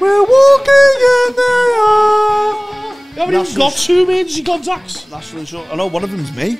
We're walking in the air. You haven't even got two emergency contacts. National insurance. I know one of them's me.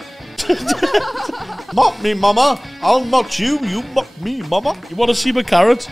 mock me, mama. I'll mock you. You mock me, mama. You want to see my carrot?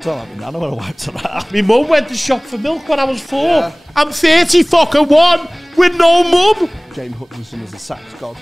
Don't let me know where I wiped that. My mum went to shop for milk when I was four. I'm 30 fucking one with no mum. James Hutchinson is a sax god.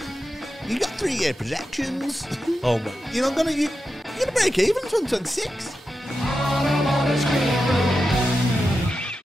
you got three year projections. Oh, my. You're not gonna. You, you're gonna break even 2026. Hot Water's Green Room.